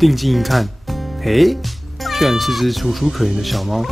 定睛一看，嘿，居然是只楚楚可怜的小猫，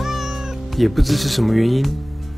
也不知是什么原因，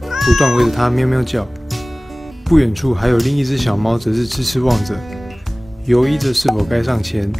不断围着它喵喵叫。不远处还有另一只小猫，则是痴痴望着，犹豫着是否该上前。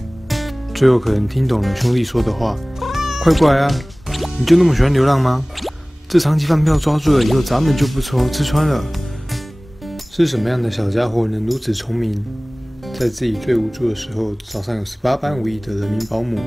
最后可能听懂了兄弟说的话，快过来啊！你就那么喜欢流浪吗？这长期饭票抓住了以后，咱们就不愁吃穿了。是什么样的小家伙能如此聪明，在自己最无助的时候，找上有十八般武艺的人民保姆，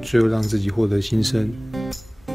最后让自己获得新生？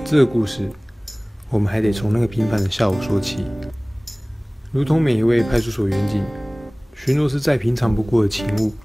这个故事，我们还得从那个平凡的下午说起。如同每一位派出所员警，巡逻是再平常不过的勤务，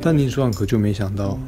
但林所长可就没想到，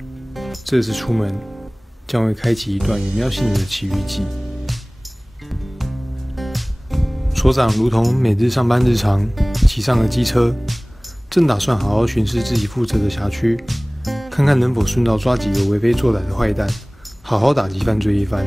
这次出门将会开启一段与喵星人的奇遇记。所长如同每日上班日常，骑上了机车，正打算好好巡视自己负责的辖区，看看能否顺道抓几个为非作歹的坏蛋，好好打击犯罪一番。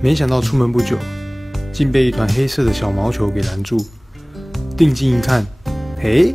没想到出门不久，竟被一团黑色的小毛球给拦住。定睛一看，嘿，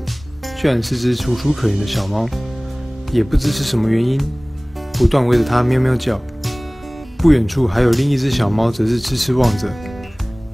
居然是只楚楚可怜的小猫，也不知是什么原因，不断围着它喵喵叫。不远处还有另一只小猫，则是痴痴望着，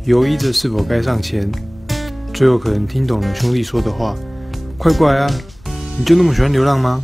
犹豫着是否该上前。最后可能听懂了兄弟说的话，快过来啊！你就那么喜欢流浪吗？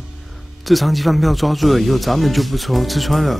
这长期饭票抓住了以后，咱们就不愁吃穿了。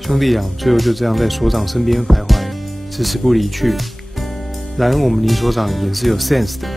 兄弟俩最后就这样在所长身边徘徊，迟迟不离去。然而，我们林所长也是有 sense 的，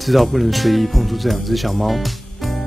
知道不能随意碰触这两只小猫，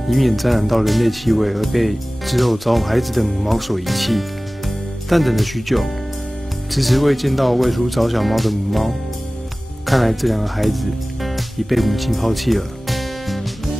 以免沾染到人类气味而被之后找孩子的母猫所遗弃。但等了许久，迟迟未见到外出找小猫的母猫，看来这两个孩子已被母亲抛弃了。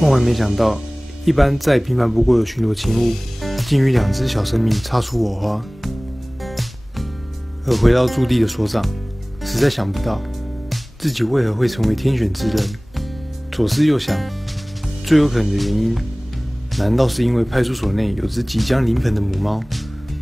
万万没想到，一般再平凡不过的巡逻勤务，竟与两只小生命擦出火花。而回到驻地的所长，实在想不到。自己为何会成为天选之人？左思右想，最有可能的原因，难道是因为派出所内有只即将临盆的母猫，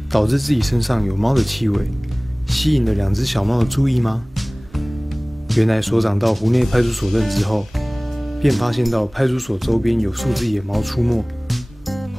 导致自己身上有猫的气味，吸引了两只小猫的注意吗？原来所长到湖内派出所任职后，便发现到派出所周边有数只野猫出没，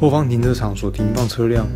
后方停车场所停放车辆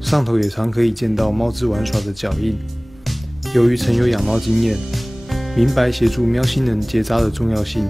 上头也常可以见到猫只玩耍的脚印。由于曾有养猫经验。明白协助喵星人结扎的重要性，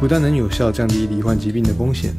不但能有效降低罹患疾病的风险，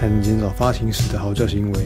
还能减少发情时的嚎叫行为，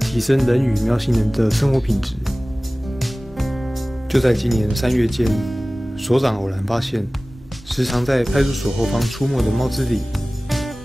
提升人与喵星人的生活品质。就在今年三月间，所长偶然发现，时常在派出所后方出没的猫只里，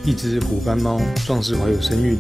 一只虎斑猫壮士怀有身孕，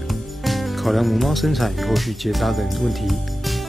考量母猫生产与后续结扎等问题，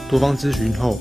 多方咨询后，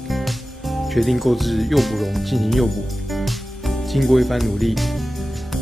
决定购置诱捕笼进行诱捕。经过一番努力，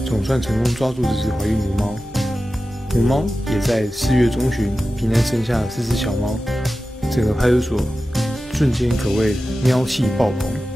总算成功抓住这只怀孕母猫。母猫也在四月中旬平安生下四只小猫，整个派出所瞬间可谓喵气爆棚。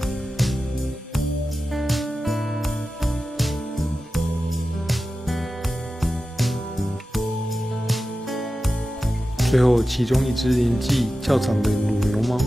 最后，其中一只年纪较长的母牛猫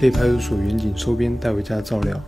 被派出所员警收编带回家照料。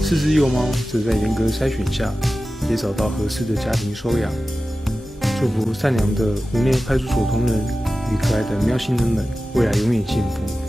四只幼猫则在严格筛选下，也找到合适的家庭收养。祝福善良的湖内派出所同仁与可爱的喵星人们未来永远幸福。